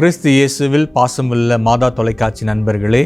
கிறிஸ்து இயேசுவில் பாசமுள்ள மாதா தொலைக்காட்சி நண்பர்களே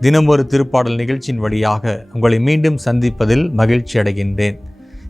தினம் ஒரு திருப்பாடல் நிகழ்ச்சியின் வழியாக உங்களை மீண்டும் சந்திப்பதில் மகிழ்ச்சி அடைகின்றேன்.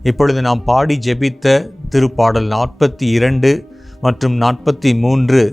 இப்பொழுது நாம் பாடி ஜெபித்த திருப்பாடல் நாற்பத்தி இரண்டு மற்றும் நாற்பத்தி மூன்று.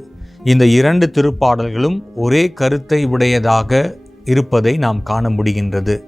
இந்த இரண்டு திருப்பாடல்களும் ஒரே கருத்தை உடையதாக இருப்பதை நாம் காண முடிகின்றது.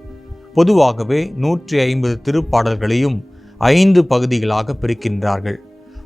பொதுவாகவே நூற்றி ஐம்பது திருப்பாடல்களையும் ஐந்து பகுதிகளாக பிரிக்கின்றார்கள்.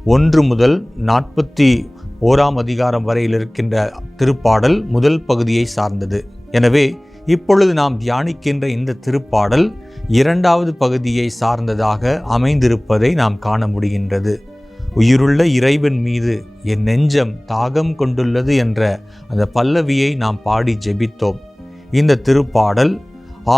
ஒன்று முதல் நாற்பத்தி ஓராம் அதிகாரம் வரையில் இருக்கின்ற திருப்பாடல் முதல் பகுதியை சார்ந்தது. எனவே இப்பொழுது நாம் தியானிக்கின்ற இந்த திருப்பாடல் இரண்டாவது பகுதியை சார்ந்ததாக அமைந்திருப்பதை நாம் காண முடிகின்றது. உயிருள்ள இறைவன் மீது என் நெஞ்சம் தாகம் கொண்டுள்ளது என்ற அந்த பல்லவியை நாம் பாடி ஜெபித்தோம். இந்த திருப்பாடல்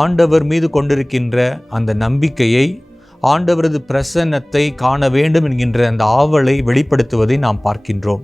ஆண்டவர் மீது கொண்டிருக்கின்ற அந்த நம்பிக்கையை ஆண்டவரது பிரசன்னத்தை காண வேண்டும் என்கின்ற அந்த ஆவலை வெளிப்படுத்துவதை நாம் பார்க்கின்றோம்.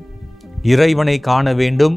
இறைவனை காண வேண்டும்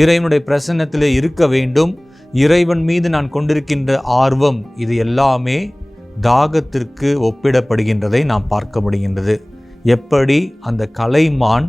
இறைவனுடைய பிரசன்னத்தில் இருக்க வேண்டும். இறைவன் மீது நான் கொண்டிருக்கின்ற ஆர்வம் இது எல்லாமே தாகத்திற்கு ஒப்பிடப்படுகின்றதை நாம் பார்க்க முடிகின்றது. எப்படி? அந்த கலைமான்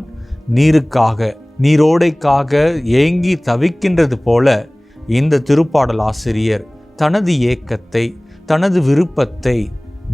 நீருக்காக நீரோடைக்காக ஏங்கி தவிக்கின்றது போல இந்த திருப்பாடல் ஆசிரியர் தனது ஏக்கத்தை தனது விருப்பத்தை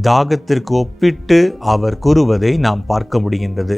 தாகத்திற்கு ஒப்பிட்டு அவர் கூறுவதை நாம் பார்க்க முடிகின்றது.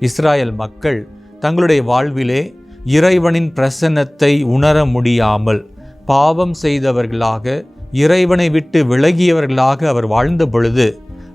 இஸ்ராயல் மக்கள் தங்களுடைய வாழ்விலே இறைவனின் பிரசன்னத்தை உணர முடியாமல் பாவம் செய்தவர்களாக இறைவனை விட்டு விலகியவர்களாக அவர் வாழ்ந்த பொழுது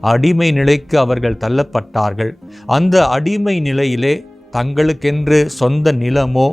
அடிமை நிலைக்கு அவர்கள் தள்ளப்பட்டார்கள். அந்த அடிமை நிலையிலே தங்களுக்கென்று சொந்த நிலமோ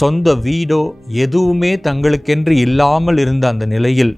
சொந்த வீடோ எதுவுமே தங்களுக்கென்று இல்லாமல் இருந்த அந்த நிலையில்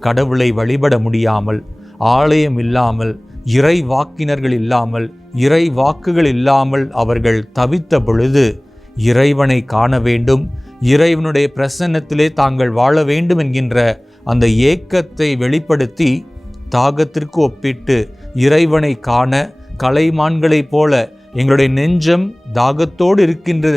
கடவுளை வழிபட முடியாமல் ஆலயம் இல்லாமல் இறை வாக்கினர்கள் இல்லாமல் இறை வாக்குகள் இல்லாமல் அவர்கள் தவித்த பொழுது இறைவனை காண வேண்டும். இறைவனுடைய பிரசன்னத்திலே தாங்கள் வாழ வேண்டும் என்கின்ற அந்த ஏக்கத்தை வெளிப்படுத்தி தாகத்திற்கு ஒப்பிட்டு இறைவனை காண கலைமான்களைப் போல எங்களுடைய நெஞ்சம் தாகத்தோடு இருக்கின்றது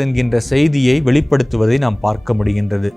என்கின்ற செய்தியை வெளிப்படுத்துவதை நாம் பார்க்க முடிகின்றது.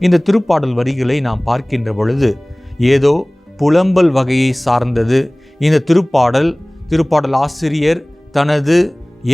இந்த திருப்பாடல் வரிகளை நாம் பார்க்கின்ற பொழுது ஏதோ புலம்பல் வகையை சார்ந்தது. இந்த திருப்பாடல் திருப்பாடல் ஆசிரியர் தனது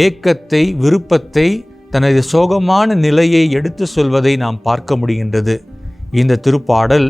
ஏக்கத்தை விருப்பத்தை தனது சோகமான நிலையை எடுத்து சொல்வதை நாம் பார்க்க முடிகின்றது. இந்த திருப்பாடல்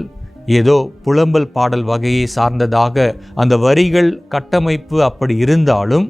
ஏதோ புலம்பல் பாடல் வகையை சார்ந்ததாக அந்த வரிகள் கட்டமைப்பு அப்படி இருந்தாலும்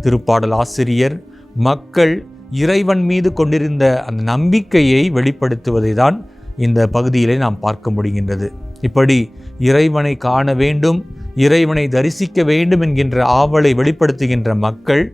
திருப்பாடல் ஆசிரியர் மக்கள் இறைவன் மீது கொண்டிருந்த அந்த நம்பிக்கையை வெளிப்படுத்துவதை தான் இந்த பகுதியிலே நாம் பார்க்க முடிகின்றது. இப்படி இறைவனை காண வேண்டும் இறைவனை தரிசிக்க வேண்டும் என்கின்ற ஆவலை வெளிப்படுத்துகின்ற மக்கள்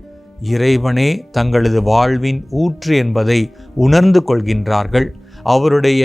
இறைவனே தங்களது வாழ்வின் ஊற்று என்பதை உணர்ந்து கொள்கின்றார்கள். அவருடைய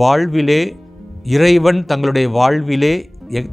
வாழ்விலே இறைவன் தங்களுடைய வாழ்விலே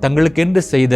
தங்களுக்கென்று செய்த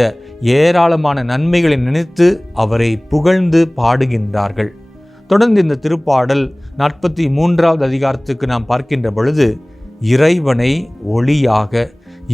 ஏராளமான நன்மைகளை நினைத்து அவரை புகழ்ந்து பாடுகின்றார்கள். தொடர்ந்து இந்த திருப்பாடல் நாற்பத்தி மூன்றாவது அதிகாரத்துக்கு நாம் பார்க்கின்ற பொழுது இறைவனை ஒளியாக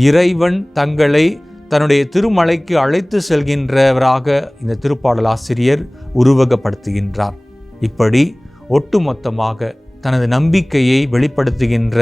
இறைவன் தங்களை தன்னுடைய திருமலைக்கு அழைத்து செல்கின்றவராக இந்த திருப்பாடல் ஆசிரியர் உருவகப்படுத்துகின்றார். இப்படி ஒட்டுமொத்தமாக தனது நம்பிக்கையை வெளிப்படுத்துகின்ற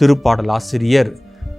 திருப்பாடல் ஆசிரியர்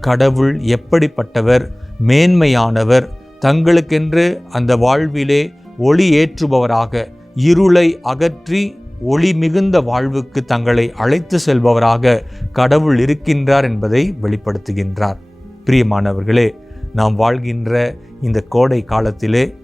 கடவுள் எப்படிப்பட்டவர் மேன்மையானவர் தங்களுக்கென்று அந்த வாழ்விலே ஒளி ஏற்றுபவராக இருளை அகற்றி ஒளி மிகுந்த வாழ்வுக்கு தங்களை அழைத்து செல்பவராக கடவுள் இருக்கின்றார் என்பதை வெளிப்படுத்துகின்றார். பிரியமானவர்களே நாம் வாழ்கின்ற இந்த கோடை காலத்திலே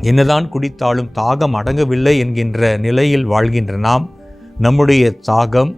என்னதான் குடித்தாலும் தாகம் அடங்கவில்லை என்கின்ற நிலையில் வாழ்கின்ற நாம் நம்முடைய தாகம்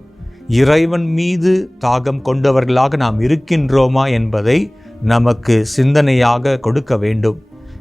இறைவன் மீது தாகம் கொண்டவர்களாக நாம் இருக்கின்றோமா என்பதை நமக்கு சிந்தனையாக கொடுக்க வேண்டும்.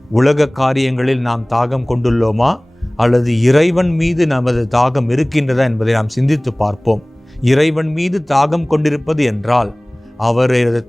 உலக காரியங்களில் நாம் தாகம் கொண்டுள்ளோமா அல்லது இறைவன் மீது நமது தாகம் இருக்கின்றதா என்பதை நாம் சிந்தித்து பார்ப்போம். இறைவன் மீது தாகம் கொண்டிருப்பது என்றால் அவரது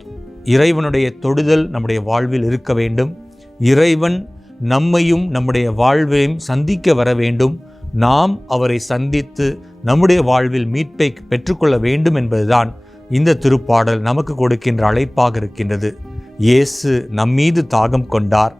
இறைவனுடைய தொடுதல் நம்முடைய வாழ்வில் இருக்க வேண்டும். இறைவன் நம்மையும் நம்முடைய வாழ்வையும் சந்திக்க வர வேண்டும். நாம் அவரை சந்தித்து நம்முடைய வாழ்வில் மீட்பை பெற்றுக்கொள்ள வேண்டும் என்பதுதான் இந்த திருப்பாடல் நமக்கு கொடுக்கின்ற அழைப்பாக இருக்கின்றது. இயேசு நம்மீது தாகம் கொண்டார்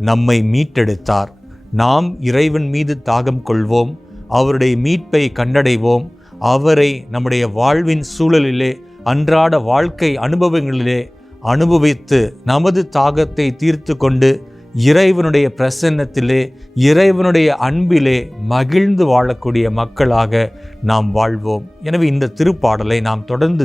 நம்மை மீட்டெடுத்தார். நாம் இறைவன் மீது தாகம் கொள்வோம் அவருடைய மீட்பை கண்டடைவோம். அவரை நம்முடைய வாழ்வின் சூழலிலே அன்றாட வாழ்க்கை அனுபவங்களிலே அனுபவித்து நமது தாகத்தை தீர்த்து கொண்டு இறைவனுடைய பிரசன்னத்திலே இறைவனுடைய அன்பிலே மகிழ்ந்து வாழக்கூடிய மக்களாக நாம் வாழ்வோம். எனவே இந்த திருப்பாடலை நாம் தொடர்ந்து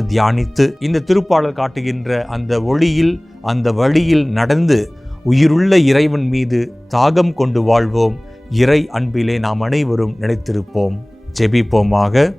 தியானித்து இந்த திருப்பாடல் காட்டுகின்ற அந்த ஒளியில் அந்த வழியில் நடந்து உயிருள்ள இறைவன் மீது தாகம் கொண்டு வாழ்வோம். இறை அன்பிலே நாம் அனைவரும் நினைத்திருப்போம் ஜெபிப்போமாக.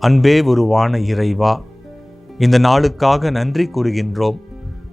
அன்பே உருவான இறைவா இந்த நாளுக்காக நன்றி கூறுகின்றோம்.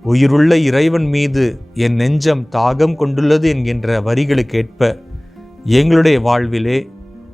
உயிருள்ள இறைவன் மீது என் நெஞ்சம் தாகம் கொண்டுள்ளது என்கின்ற வரிகளுக்கேற்ப எங்களுடைய வாழ்விலே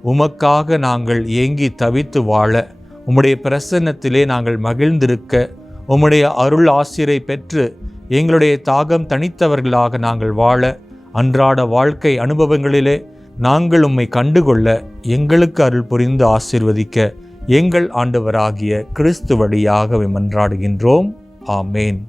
உமக்காக நாங்கள் ஏங்கி தவித்து வாழ உம்முடைய பிரசன்னத்திலே நாங்கள் மகிழ்ந்திருக்க உம்முடைய அருள் ஆசிரை பெற்று எங்களுடைய தாகம் தனித்தவர்களாக நாங்கள் வாழ அன்றாட வாழ்க்கை அனுபவங்களிலே நாங்கள் உம்மை கண்டுகொள்ள எங்களுக்கு அருள் புரிந்து ஆசிர்வதிக்க எங்கள் ஆண்டவராகிய கிறிஸ்து வழியாக மன்றாடுகின்றோம். ஆமேன்.